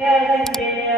Yeah, yeah, yeah.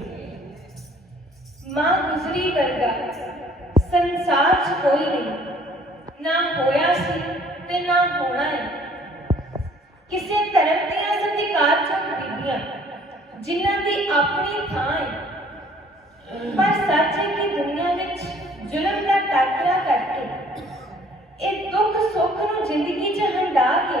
ਉਹਨੂੰ ਜ਼ਿੰਦਗੀ 'ਚ ਹੰਡਾ ਕੇ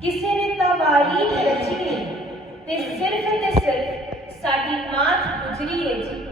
ਕਿਸੇ ਨੇ ਤਵਾਰੀਖ ਰਚੀ ਹੈ ਤੇ ਸਿਰਫ ਤੇ ਸਿਰਫ ਸਾਡੀ ਮਾਤ ਗੁਜਰੀ ਹੈ ਜੀ।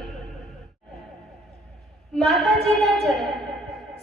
ਮਾਤਾ ਜੀ ਦਾ ਜਨਮ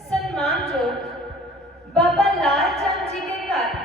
ਸਨਮਾਨਯੋਗ ਬਾਬਾ ਲਾਲ ਚੰਦ ਜੀ ਦੇ ਘਰ।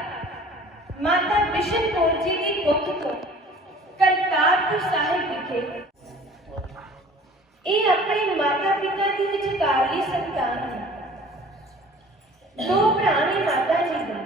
ਮਾਤਾ ਬਿਸ਼ਨ ਕੌਰ ਜੀ ਦੀ ਕੁੱਖ ਤੋਂ ਕਰਤਾਰਪੁਰ ਸਾਹਿਬ ਵਿਖੇ। ਇਹ ਆਪਣੇ ਮਾਤਾ ਪਿਤਾ ਦੀ ਵਿਚਕਾਰਲੀ ਸੰਤਾਨ ਹੈ। दो प्राणी माता जी का।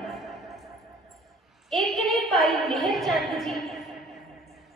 एक ने पाई मेहर चंद जी,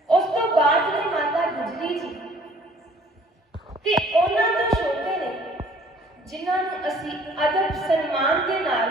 उस तो बाद ने माता गुजरी जी। ते ओना तो छोटे ने, जिन्हां नु असि अदब सम्मान दे नाल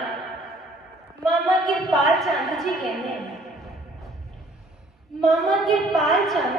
मामा किरपाल चंद जी कहने हैं मामा के चंद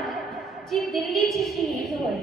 जी दिल्ली च शहीद हुए।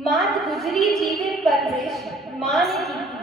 मात गुजरी जी के परवेश माँ ने की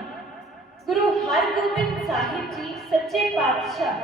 ਗੁਰੂ ਹਰਗੋਬਿੰਦ ਸਾਹਿਬ ਜੀ, ਸੱਚੇ ਪਾਤਸ਼ਾਹ।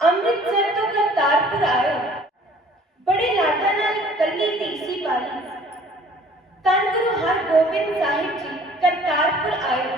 ਅੰਮ੍ਰਿਤਸਰ ਤੋਂ ਕਰਤਾਰਪੁਰ ਆਏ ਬੜੇ ਲਾਡਾਂ ਨਾਲ ਕੱਲੀ ਧੀ ਪਾਲੀ ਧੰਨ ਗੁਰੂ ਹਰਗੋਬਿੰਦ ਸਾਹਿਬ ਜੀ, ਕਰਤਾਰਪੁਰ ਆਏ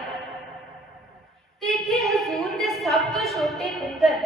ਤੇ ਇੱਥੇ ਹਜ਼ੂਰ ਦੇ ਸਭ ਤੋਂ ਛੋਟੇ ਪੁੱਤਰ,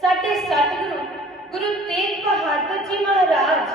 ਸਾਡੇ ਸਤਿਗੁਰੂ ਗੁਰੂ ਤੇਗ ਬਹਾਦਰ ਜੀ ਮਹਾਰਾਜ,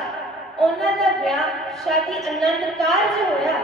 ਉਹਨਾਂ ਦਾ ਵਿਆਹ ਸ਼ਾਦੀ ਆਨੰਦ ਕਾਰਜ ਹੋਇਆ,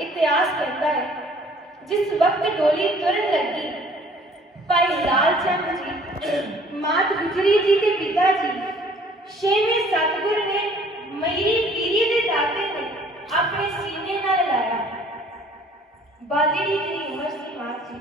ਇਤਿਹਾਸ ਕਹਿੰਦਾ ਹੈ। जिस वक्त डोली तुरन लगी भाई लाल चंद जी, मात गुजरी जी के पिता जी छेवे सतगुर ने मईरी पीरी के दाते ने अपने सीने नाल लाया। बादली जी की उम्र सी मात जी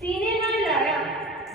सीने नाल लाया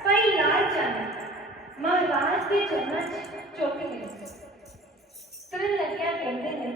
भाई लाल चंद। महाराज के चरणा चुक गए। तुरन लग्या कहते हैं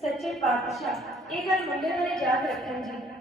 सच्चे पातशाह एक गल मुंडे वाले याद रखन जी।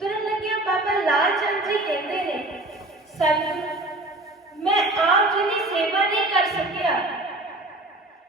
ਤੁਰਨ ਲੱਗਿਆ ਬਾਬਾ ਲਾਲ ਚੰਦ ਜੀ ਕਹਿੰਦੇ ਨੇ ਸਤਿਗੁਰੂ ਮੈਂ ਆਪ ਜੀ ਦੀ ਸੇਵਾ ਨਹੀਂ ਕਰ ਸਕਿਆ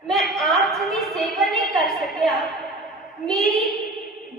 ਮੈਂ ਆਪ ਜੀ ਦੀ ਸੇਵਾ ਨਹੀਂ ਕਰ ਸਕਿਆ ਮੇਰੀ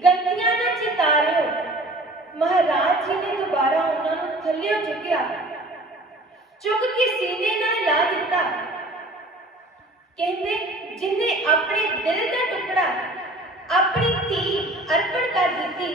ਗਲਤੀਆਂ ਨਾ ਚਿਤਾਰਿਓ ਮਹਾਰਾਜ ਜੀ ਨੇ ਦੁਬਾਰਾ ਉਹਨਾਂ ਨੂੰ ਥੱਲਿਓ ਚੁੱਕਿਆ ਚੁੱਕ ਕੇ ਸੀਨੇ ਨਾਲ ਲਾ ਦਿੱਤਾ ਕਹਿੰਦੇ ਜਿਨੇ ਆਪਣੇ ਦਿਲ ਦਾ ਟੁਕੜਾ ਆਪਣੀ ਧੀ ਅਰਪਣ ਕਰ ਦਿੱਤੀ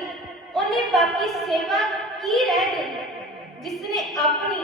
ਉਹਨੇ ਬਾਕੀ ਸੇਵਾ ਕੀ ਰਹਿ ਗਈ ਜਿਸਨੇ ਆਪਣੀ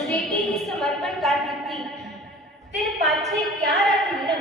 ਬੇਟੀ ਹੀ ਸਮਰਪਣ ਕਰ ਦਿੱਤੀ ਤੇ ਪਾਛੇ ਕਿਆ ਰੱਖ ਲਿਆ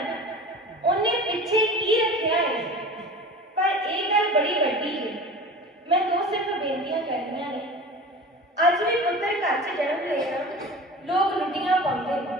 ਉਹਨੇ ਪਿੱਛੇ ਕੀ ਰੱਖਿਆ ਹੈ ਪਰ ਇਹ ਗੱਲ ਬੜੀ ਵੱਡੀ ਹੈ ਮੈਂ ਦੋ ਸਿਰਫ ਬੇਨਤੀਆਂ ਕਰਨੀਆਂ ਨੇ ਅੱਜ ਵੀ ਪੁੱਤਰ ਘਰ 'ਚ ਜਨਮ ਲਿਆ ਲੋਕ ਲੁੱਡੀਆਂ ਪਾਉਂਦੇ ਨੇ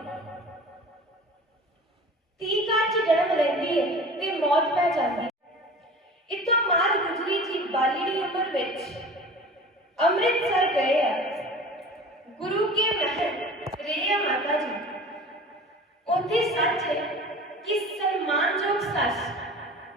ਧੀ ਘਰ 'ਚ ਜਨਮ ਲੈਂਦੀ ਹੈ ਤੇ ਮੌਤ ਪੈ ਜਾਂਦੀ ਬਾਲੀੜੀ ਉਮਰ ਵਿੱਚ ਅੰਮ੍ਰਿਤਸਰ ਗਏ ਆ ਗੁਰੂ ਕੇ ਮਹਿਲ ਰੇਆ ਮਾਤਾ ਜੀ ਉੱਥੇ ਸੱਚ ਹੈ ਕਿ ਸਨਮਾਨਯੋਗ ਸੱਸ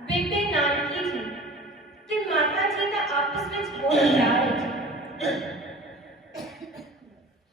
ਬੇਬੇ ਨਾਨਕੀ ਜੀ ਤੇ ਮਾਤਾ ਜੀ ਦਾ ਆਪਸ ਵਿੱਚ ਬਹੁਤ ਪਿਆਰ ਹੈ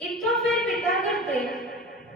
ਇੱਥੋਂ ਫਿਰ ਪਿਤਾ ਗੁਰਦੇਵ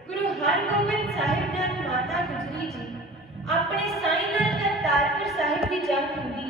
ਗੁਰੂ ਹਰਗੋਬਿੰਦ ਸਾਹਿਬ ਨਾਲ ਮਾਤਾ ਗੁਜਰੀ ਜੀ ਆਪਣੇ ਸਾਈਂ ਨਾਲ ਕਰਤਾਰਪੁਰ ਸਾਹਿਬ ਦੀ ਜੰਗ ਹੁੰਦੀ ਹੈ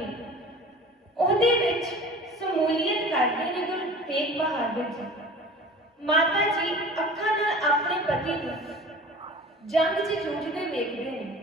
ਉਹਦੇ ਵਿੱਚ ਸਮੂਲੀਅਤ ਕਰਦੇ ਨੇ ਗੁਰੂ ਤੇਗ ਬਹਾਦਰ ਜੀ ਮਾਤਾ ਜੀ ਅੱਖਾਂ ਨਾਲ ਆਪਣੇ ਪਤੀ ਨੂੰ ਜੰਗ 'ਚ ਜੂਝਦੇ ਵੇਖਦੇ ਨੇ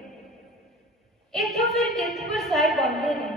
ਇੱਥੋਂ ਫਿਰ ਕੀਰਤਪੁਰ ਸਾਹਿਬ ਆਉਂਦੇ ਨੇ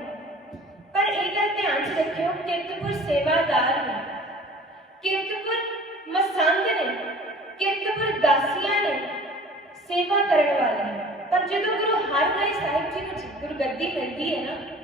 ਪਰ ਇਹ ਗੱਲ ਧਿਆਨ 'ਚ ਰੱਖਿਓ ਕੀਰਤਪੁਰ ਸੇਵਾਦਾਰ ਨੇ ਕੀਰਤਪੁਰ ਮਸੰਦ ਨੇ ਕੀਰਤਪੁਰ ਦਾਸੀਆਂ ਨੇ ਸੇਵਾ ਕਰਨ ਵਾਲੇ ਨੇ ਪਰ ਜਦੋਂ ਗੁਰੂ ਹਰਗੋਬਿੰਦ ਸਾਹਿਬ ਜੀ ਨੂੰ ਗੁਰਗੱਦੀ ਮਿਲਦੀ ਹੈ ਨਾ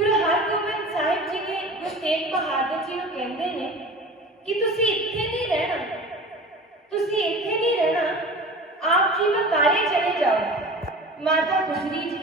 ਗੁਰੂ ਹਰਗੋਬਿੰਦ ਸਾਹਿਬ ਜੀ ਨੇ ਗੁਰੂ ਤੇਗ ਬਹਾਦਰ ਜੀ ਨੂੰ ਕਹਿੰਦੇ ਨੇ ਕਿ ਤੁਸੀਂ ਇੱਥੇ ਨਹੀਂ ਰਹਿਣਾ ਤੁਸੀਂ ਇੱਥੇ ਨਹੀਂ ਰਹਿਣਾ ਆਪ ਜੀ ਬਕਾਲੇ ਚਲੇ ਜਾਓ ਮਾਤਾ ਗੁਜਰੀ ਜੀ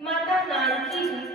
ਮਾਤਾ ਨਾਨਕੀ ਜੀ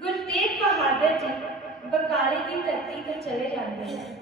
ਗੁਰੂ ਤੇਗ ਬਹਾਦਰ ਜੀ ਬਕਾਲੇ ਦੀ ਧਰਤੀ ਤੇ ਚਲੇ ਜਾਂਦੇ ਨੇ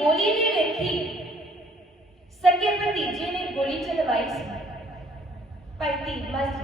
ગોલી ને વેઠી સગે ભતીજીને ગોલી ચલવાઈ છે पर तीन मस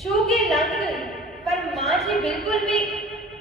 शू के लग गई, पर माँ जी बिल्कुल भी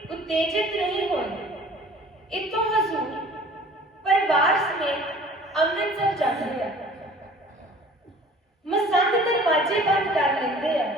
उत्तेजित नहीं हुई। इतो हजूर परिवार समेत अमृतसर जा रहे हैं। मसंद दरवाजे बंद कर लेते हैं।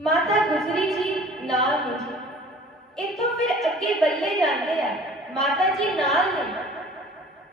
माता गुजरी जी नाल मुझे इतों फिर अगे बल्ले जाते हैं। माता जी नाल ने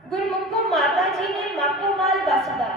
गुरमुखों माता जी ने माको माल वसदा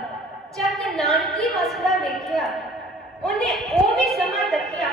चक नानकी वसदा देखा उन्हें ओ भी समा तकिया,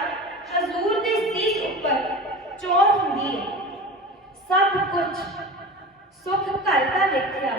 हजूर दे सीस ऊपर चोर हुंदी है। सब कुछ सुख करता देखा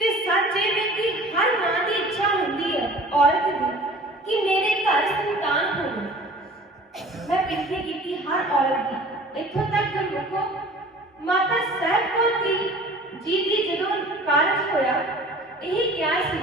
ते सच्चे व्यक्ति हर माँ दी इच्छा हुंदी है, औरत दी, कि मेरे घर संतान हो मैं पिछले की हर औरत दी। इतों तक गुरमुखो ਮਾਤਾ ਸਾਹਿਬ ਕੌਰ ਦੀ ਜੀ ਦੀ ਜਦੋਂ ਕਾਰਜ ਹੋਇਆ ਇਹ ਕਿਹਾ ਸੀ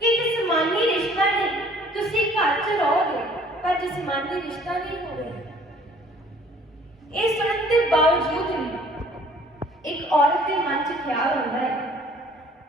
ਕਿ ਜਿਸਮਾਨੀ ਰਿਸ਼ਤਾ ਨਹੀਂ ਤੁਸੀਂ ਘਰ 'ਚ ਰਹੋਗੇ ਪਰ ਜਿਸਮਾਨੀ ਰਿਸ਼ਤਾ ਨਹੀਂ ਹੋਵੇਗਾ ਇਹ ਸੁਣਨ ਦੇ ਬਾਵਜੂਦ ਵੀ ਇੱਕ ਔਰਤ ਦੇ ਮਨ 'ਚ ਖਿਆਲ ਹੁੰਦਾ ਹੈ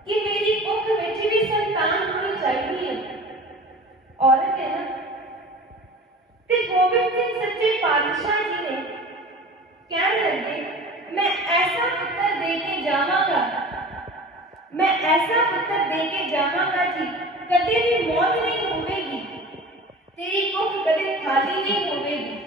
ਕਿ ਮੇਰੀ ਪੁੱਤਰ ਦੇ ਕੇ ਜਾਵਾਂਗਾ ਮੈਂ ਐਸਾ ਪੁੱਤਰ ਦੇ ਕੇ ਜਾਵਾਂਗਾ ਜੀ ਕਦੇ ਵੀ ਮੌਤ ਨਹੀਂ ਹੋਵੇਗੀ ਤੇਰੀ ਕੁੱਖ ਕਦੇ ਖਾਲੀ ਨਹੀਂ ਹੋਵੇਗੀ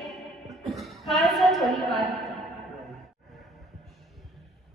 ਖਾਲਸਾ ਚੋਰੀ ਪਾਰ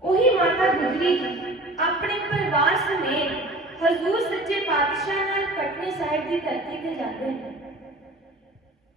ਉਹੀ ਮਾਤਾ ਗੁਜਰੀ ਜੀ ਆਪਣੇ ਪਰਿਵਾਰ ਸਮੇਤ ਹਜ਼ੂਰ ਸੱਚੇ ਪਾਤਸ਼ਾਹ ਨਾਲ ਪਟਨੇ ਸਾਹਿਬ ਦੀ ਧਰਤੀ ਤੇ ਜਾਂਦੇ ਨੇ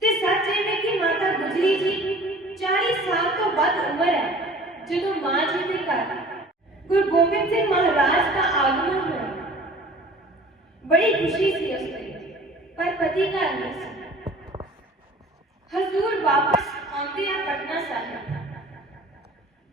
ਤੇ ਸੱਚ ਇਹ ਹੈ ਕਿ ਮਾਤਾ ਗੁਜਰੀ ਜੀ 40 ਸਾਲ ਤੋਂ ਵੱਧ ਉਮਰ ਹੈ जो माँ जी ने कहा गुरु गोविंद सिंह महाराज का आगमन हुआ। बड़ी खुशी थी उसमें पर पति का नहीं हजूर वापस आते हैं पटना साहिब।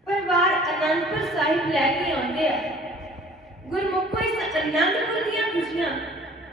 परिवार अनंतपुर साहिब लेके आते हैं। गुरमुख गुरमुखो इस अनंतपुर दिया खुशियाँ,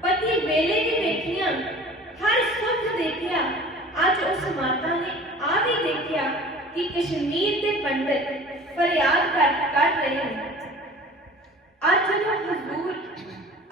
पति बेले की देखिया हर सुख देखिया। आज उस माता ने आ भी देखिया कि कश्मीर के पंडित फरियाद कर कर रहे हैं। आज जब हम हजूर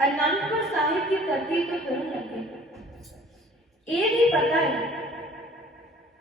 अनंतपुर साहिब की तरतीब तो करूँ लगे ये भी पता है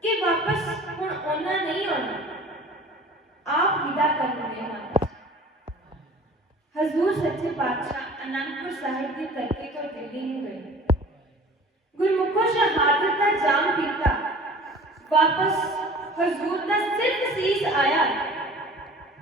कि वापस हूँ ओना नहीं आना, आप विदा कर रहे हैं हजूर सच्चे पातशाह अनंतपुर साहिब की तरती तो दिल्ली में गए। गुरमुखों शहादत का जाम पीता वापस हजूर का सिर्फ़ सीस आया।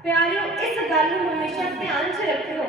ਪਿਆਰਿਓ ਇਸ ਗੱਲ ਨੂੰ ਹਮੇਸ਼ਾ ਧਿਆਨ 'ਚ ਰੱਖਿਓ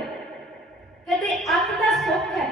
ਕਦੇ ਅੱਤ ਦਾ ਸੁੱਖ ਹੈ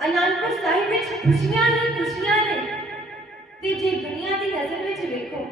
ਅਨੰਦਪੁਰ ਸਾਹਿਬ ਵਿੱਚ ਖੁਸ਼ੀਆਂ ਹੀ ਖੁਸ਼ੀਆਂ ਨੇ ਤੇ ਜੇ ਦੁਨੀਆ ਦੀ ਨਜ਼ਰ ਵਿੱਚ ਵੇਖੋ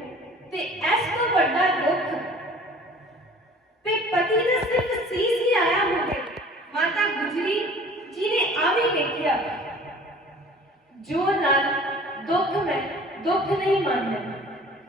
ਤੇ ਇਸ ਤੋਂ ਵੱਡਾ ਦੁੱਖ ਤੇ ਪਤੀ ਦਾ ਸਿਰਫ ਸੀਸ ਹੀ ਆਇਆ ਹੋਵੇ ਮਾਤਾ ਗੁਜਰੀ ਜੀ ਨੇ ਆ ਵੀ ਵੇਖਿਆ ਜੋ ਨਾਲ ਦੁੱਖ ਮੈਂ ਦੁੱਖ ਨਹੀਂ ਮੰਨਦਾ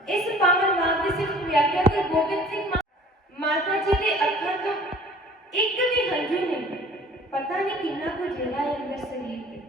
ਇਸ ਪਾਵਨ ਨਾਮ ਦੀ ਸਿਰਫ ਵਿਆਖਿਆ ਤੇ ਗੋਬਿੰਦ ਸਿੰਘ ਮਾ- ਮਾਤਾ ਜੀ ਦੇ ਅੱਖਾਂ ਤੋਂ ਇੱਕ ਵੀ ਹੰਝੂ ਨਹੀਂ ਪਤਾ ਨਹੀਂ ਕਿੰਨਾ ਕੁ ਜਿਹੜਾ ਹੈ ਅੰਦਰ ਸਰੀਰ ਦੇ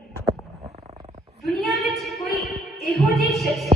ਦੁਨੀਆ ਵਿੱਚ ਕੋਈ ਇਹੋ ਜਿਹੀ ਸ਼ਖਸੀਅਤ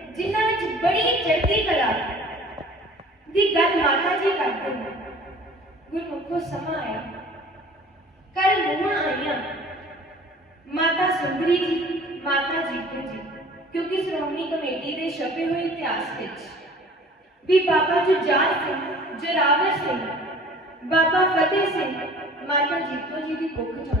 ਬਾਬਾ ਫਤਿਹ ਸਿੰਘ ਮਾਤਾ ਜੀਤੋ ਜੀ ਦੀ ਕੁੱਖ ਚੋਂ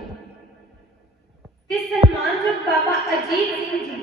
ਤੇ ਸਨਮਾਨਯੋਗ ਬਾਬਾ ਅਜੀਤ ਸਿੰਘ ਜੀ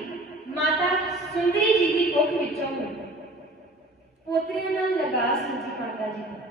ਮਾਤਾ ਸੁੰਦਰੀ ਜੀ ਦੀ ਕੁੱਖ ਵਿੱਚੋਂ ਹੋਏ ਪੋਤਰੀਆਂ ਨਾਲ ਲਗਾ ਸੀ ਜੀ ਮਾਤਾ ਜੀ ਦਾ।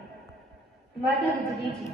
ਮਾਤਾ ਗੁਜਰੀ ਜੀ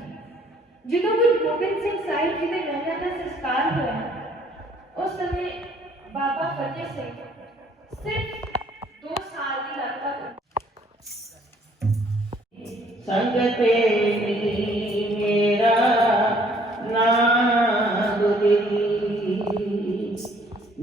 ਜਦੋਂ ਗੁਰੂ ਗੋਬਿੰਦ ਸਿੰਘ ਸਾਹਿਬ ਜੀ ਦੇ ਮਹਿਲਾ ਦਾ ਸੰਸਕਾਰ ਹੋਇਆ ਉਸ ਸਮੇਂ ਬਾਬਾ ਫਤਿਹ ਸਿੰਘ ਸਿਰਫ 2 ਸਾਲ ਦੀ ਲਗਭਗ ਸੰਗ ਤੇਰੀ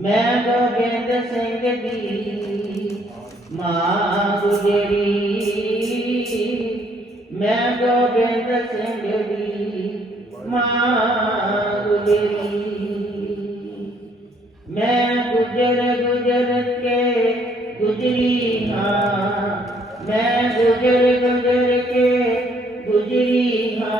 ਮੈਂ ਗੋਬਿੰਦ ਸਿੰਘ ਦੀ ਮਾਂ ਗੁਜਰੀ ਮੈਂ ਗੋਬਿੰਦ ਸਿੰਘ ਦੀ ਮਾਂ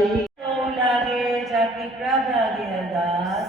शेटी लागे जाके प्रभ लागे अरदास।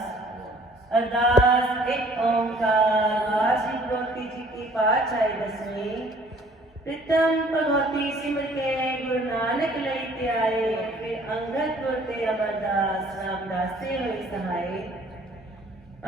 अरदास, एक ओंकार, वासी प्रोति जी की पाठ आई बसनी। प्रीतम भगवती सिमरते गुरु नानक लईते आए, फिर अंगद गुरते अमरदास, रामदास से हुई सहाय।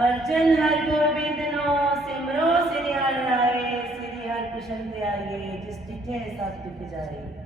अर्जन हर गोविंद नो सिमरो सिरि हर राय सिरि हर कृष्ण ते आइए जिस टिठे सब टिक जाए।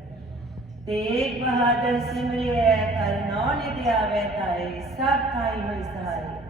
ਟਿਠੇ ਸਭ ਟਿਕ ਜਾਏ ਤੇਗ ਬਹਾਦਰ ਸਿਮਰਿਐ ਕਰ ਨੌ ਨਿਧਿ ਆਵੇ ਤਾਏ ਸਭ ਥਾਈ ਹੋਈ ਸਹਾਈ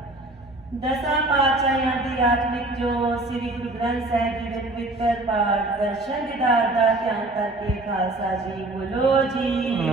ਦਸਾਂ ਪਾਤਸ਼ਾਹਾਂ ਦੀ ਆਤਮਿਕ ਜੋ ਸ੍ਰੀ ਗੁਰੂ ਗ੍ਰੰਥ ਸਾਹਿਬ ਜੀ ਦੇ ਪਵਿੱਤਰ ਪਾਠ ਦਰਸ਼ਨ ਦੀਦਾਰ ਦਾ ਧਿਆਨ ਕਰਕੇ ਖਾਲਸਾ ਜੀ ਬੋਲੋ ਜੀ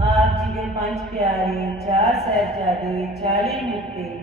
ਆਪ ਜੀ ਦੇ ਪੰਜ ਪਿਆਰੇ ਚਾਰ ਸਾਹਿਬਜ਼ਾਦੇ 40 ਮੁਕਤੇ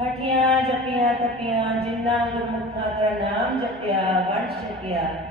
ਹਟੀਆਂ ਜਪੀਆਂ ਤਪੀਆਂ ਜਿਨ੍ਹਾਂ ਗੁਰਮੁਖਾਂ ਦਾ ਨਾਮ ਜਪਿਆ ਵੰਡ ਛਕਿਆ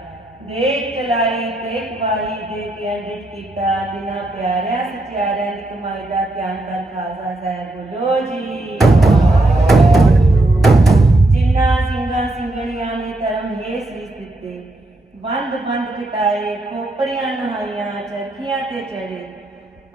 ਦੇਖ ਚਲਾਈ ਦੇਖ ਵਾਰੀ ਦੇ ਕੇ ਅੰਡਿਤ ਕੀਤਾ ਜਿਨ੍ਹਾਂ ਪਿਆਰਿਆਂ ਸਚਿਆਰਿਆਂ ਦੀ ਕਮਾਈ ਦਾ ਧਿਆਨ ਕਰ ਖਾਲਸਾ ਸਾਹਿਬ ਬੋਲੋ ਜੀ ਜਿਨ੍ਹਾਂ ਸਿੰਘਾਂ ਸਿੰਘਣੀਆਂ ਨੇ ਧਰਮ ਹੈ ਸੀਸ ਦਿੱਤੇ ਬੰਦ ਬੰਦ ਘਟਾਏ ਖੋਪਰੀਆਂ ਨਹਾਈਆਂ ਚਰਖੀਆਂ ਤੇ ਚੜੇ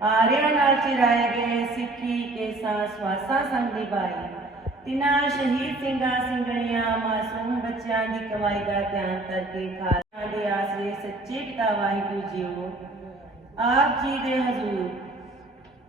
ਆਰਿਆਂ ਨਾਲ ਚਿਰਾਏ ਗਏ ਸਿੱਖੀ ਕੇ ਸਾਂ ਸਵਾਸਾਂ ਸੰਗ ਨਿਭਾਈ ਤਿਨਾਂ ਸ਼ਹੀਦ ਸਿੰਘਾਂ ਸਿੰਘਣੀਆਂ, ਮਾਸੂਮ ਬੱਚਿਆਂ ਦੀ ਕਮਾਈ ਦਾ ਧਿਆਨ ਕਰਕੇ ਖਾਲਸਾ ਦੇ ਆਸਰੇ ਸੱਚੇ ਪਿਤਾ ਵਾਹਿਗੁਰੂ ਜੀਓ ਆਪ ਜੀ ਦੇ ਹਜ਼ੂਰ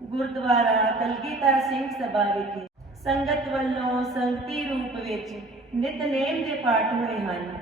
ਗੁਰਦੁਆਰਾ ਕਲਗੀਧਰ ਸਿੰਘ ਸਭਾ ਵਿਖੇ ਸੰਗਤ ਵੱਲੋਂ ਸੰਗਤੀ ਰੂਪ ਵਿੱਚ ਨਿਤਨੇਮ ਦੇ ਪਾਠ ਹੋਏ ਹਨ।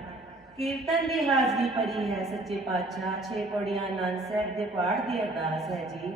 ਕੀਰਤਨ ਦੀ ਹਾਜ਼ਰੀ ਭਰੀ ਹੈ ਸੱਚੇ ਪਾਤਸ਼ਾਹ, ਛੇ ਪੌੜੀਆਂ ਆਨੰਦ ਸਾਹਿਬ ਦੇ ਪਾਠ ਦੀ ਅਰਦਾਸ ਹੈ ਜੀ।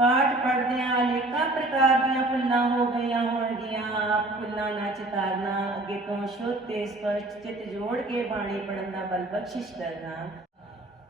ਪਾਠ ਪੜਦਿਆਂ ਅਨੇਕਾਂ ਪ੍ਰਕਾਰ ਦੀਆਂ ਭੁੱਲਾਂ ਹੋ ਗਈਆਂ ਹੋਣਗੀਆਂ। ਆਪ ਭੁੱਲਾਂ ਨਾ ਚਿਤਾਰਨਾ, ਅੱਗੇ ਤੋਂ ਸ਼ੁੱਧ ਤੇ ਸਪਸ਼ਟ ਚਿਤ ਜੋੜ ਕੇ ਬਾਣੀ ਪੜਨ ਦਾ ਬਲ ਬਖਸ਼ਿਸ਼ ਕਰਨਾ।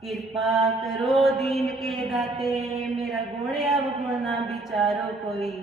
ਕਿਰਪਾ ਕਰੋ ਦੀਨ ਕੇ ਦਾਤੇ, ਮੇਰਾ ਗੁਣਿਆ ਵਗੁਣ ਵਿਚਾਰੋ ਕੋਈ।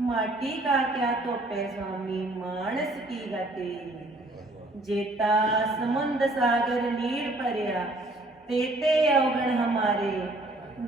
ਮਾਟੀ ਕਾ ਕਿਆ ਤੋਪੇ ਸੁਆਮੀ, ਮਾਨਸ ਕੀ ਗਤੇ। ਜੇਤਾ ਸਮੁੰਦ ਸਾਗਰ, ਨੀਰ ਭਰਿਆ, ਤੇਤੇ ਅਵਗਣ ਹਮਾਰੇ।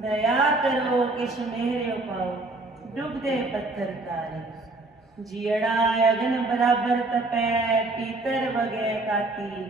ਦਇਆ ਕਰੋ ਕਿਛ ਮਿਹਰਿਓ ਪਾਓ ਡੁੱਬਦੇ ਪੱਥਰ ਤਾਰੇ ਜੀੜਾ ਅਗਨ ਬਰਾਬਰ ਤਪੈ ਪੀਤਰ ਵਗੇ ਕਾਤੀ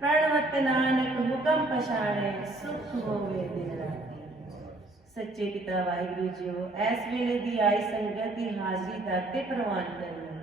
ਪ੍ਰਣਵਤ ਨਾਨਕ ਹੁਕਮ ਪਛਾਣੇ ਸੁਖ ਹੋਵੇ ਦਿਨ ਰਾਤੀ ਸੱਚੇ ਪਿਤਾ ਵਾਹਿਗੁਰੂ ਜੀਓ ਇਸ ਵੇਲੇ ਦੀ ਆਈ ਸੰਗਤ ਦੀ ਹਾਜ਼ਰੀ ਦਰ ਤੇ ਪ੍ਰਵਾਨ ਕਰਨੀ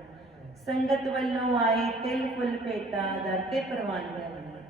ਸੰਗਤ ਵੱਲੋਂ ਆਈ ਤਿਲ ਫੁੱਲ ਭੇਟਾ ਦਰ ਤੇ ਪ੍ਰਵਾਨ ਕਰਨੀ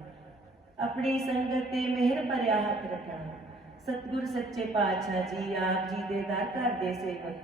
ਆਪਣੀ ਸੰਗਤ ਤੇ ਮਿਹਰ ਭਰਿਆ ਹੱਥ ਰੱਖਣਾ ਸਤਿਗੁਰ ਸੱਚੇ ਪਾਤਸ਼ਾਹ ਜੀ ਆਪ ਜੀ ਦੇ ਦਰ ਘਰ ਦੇ ਸੇਵਕ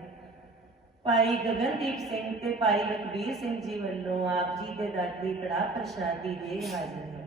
ਭਾਈ ਗਗਨਦੀਪ ਸਿੰਘ ਤੇ ਭਾਈ ਲਖਬੀਰ ਸਿੰਘ ਜੀ ਵੱਲੋਂ ਆਪ ਜੀ ਦੇ ਦਰ ਦੀ ਕੜਾ ਪ੍ਰਸ਼ਾਦੀ ਦੇ ਹਾਜ਼ਰ ਹੈ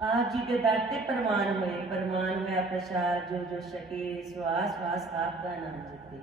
ਆਪ ਜੀ ਦੇ ਦਰ ਤੇ ਪ੍ਰਮਾਨ ਹੋਏ ਪ੍ਰਮਾਨ ਹੋਇਆ ਪ੍ਰਸ਼ਾਦ ਜੋ ਜੋ ਛਕੇ ਸਵਾਸ ਸਵਾਸ ਆਪ ਦਾ ਨਾਮ ਜਪੇ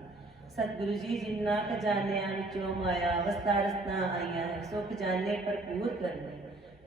ਸਤਿਗੁਰੂ ਜੀ ਜਿੰਨਾ ਖਜ਼ਾਨਿਆਂ ਵਿੱਚੋਂ ਮਾਇਆ ਅਵਸਥਾ ਰਸਨਾ ਆਈਆਂ ਹੈ ਸੋ ਖਜ਼ਾਨੇ ਭਰਪੂਰ ਕਰਨੇ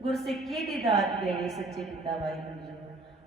ਗੁਰਸਿੱਖੀ ਦੀ ਦਾਤ ਦੇਣੀ ਸੱਚੇ ਪਿਤਾ ਵਾਹਿਗੁਰੂ ਜੀ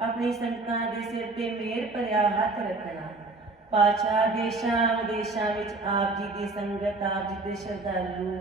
ਆਪਣੀ ਸੰਗਤਾਂ ਦੇ ਸਿਰ ਤੇ ਮੇਰ ਭਰਿਆ ਹੱਥ ਰੱਖਣਾ ਪਾਛਾ ਦੇਸ਼ਾਂ ਵਿਦੇਸ਼ਾਂ ਵਿੱਚ ਆਪ ਜੀ ਦੀ ਸੰਗਤ ਆਪ ਜੀ ਦੇ ਸ਼ਰਧਾਲੂ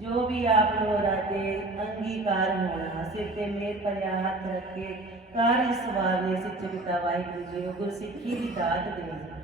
ਜੋ ਵੀ ਆਪ ਲੋਰਾ ਤੇ ਅੰਗੀਕਾਰ ਹੋਣਾ ਸਿਰ ਤੇ ਮੇਰ ਭਰਿਆ ਹੱਥ ਰੱਖ ਕੇ ਕਾਰਜ ਸਵਾਰਨੇ ਸੱਚੇ ਪਿਤਾ ਵਾਹਿਗੁਰੂ ਜੀ ਉਹ ਗੁਰਸਿੱਖੀ ਦੀ ਦਾਤ ਦੇਣੀ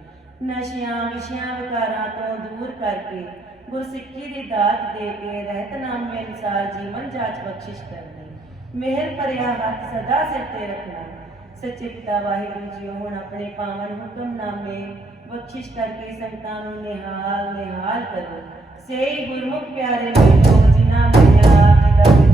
ਨਸ਼ਿਆਂ ਵਿਸ਼ਿਆਂ ਵਿਕਾਰਾਂ ਤੋਂ ਦੂਰ ਕਰਕੇ ਗੁਰਸਿੱਖੀ ਦੀ ਦਾਤ ਦੇ ਕੇ ਰਹਿਤਨਾਮੇ ਅਨੁਸਾਰ ਜੀਵਨ ਜਾਚ ਬਖਸ਼ਿਸ਼ ਕਰਨੀ ਮਿਹਰ ਭਰਿਆ ਹੱਥ ਸਦਾ ਸਿਰ ਤੇ ਰੱਖਣਾ ਸੱਚੇ ਪਿਤਾ ਵਾਹਿਗੁਰੂ ਜੀ ਹੁਣ ਆਪਣੇ ਪਾਵਨ ਹੁਕਮਨਾਮੇ ਬਖਸ਼ਿਸ਼ ਕਰਕੇ ਸੰਗਤਾਂ ਨੂੰ ਨਿਹਾਲ ਨਿਹਾਲ ਕਰੋ ਸੇ ਗੁਰਮੁਖ ਪਿਆਰੇ ਮੇਰੋ ਜਿਨ੍ਹਾਂ ਮਿਲਿਆ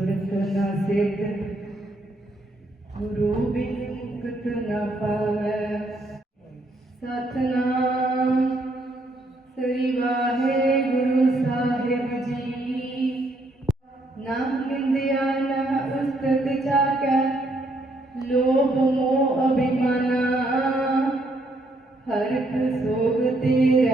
ਗੁਰ ਨਾ ਸੇਤ ਗੁਰੂ ਬਿਨ ਮੁਕਤ ਨਾ ਪਾਵੇ। ਸਤਨਾਮ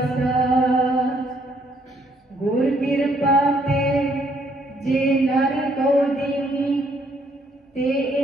ਸਾਚ ਗੁਰ ਕਿਰਪਾ ਤੇ ਜੇ ਨਰ ਕੋ ਦੀਨੀ ਤੇ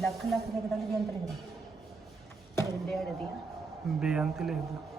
ਲੱਖ ਲੱਖ ਦੇ ਬਦਲ ਗਏ ਅੰਤਰੇ ਦੇ ਦਿਹਾੜੇ ਦੀਆਂ ਬੇਅੰਤ ਲਿਖਦਾ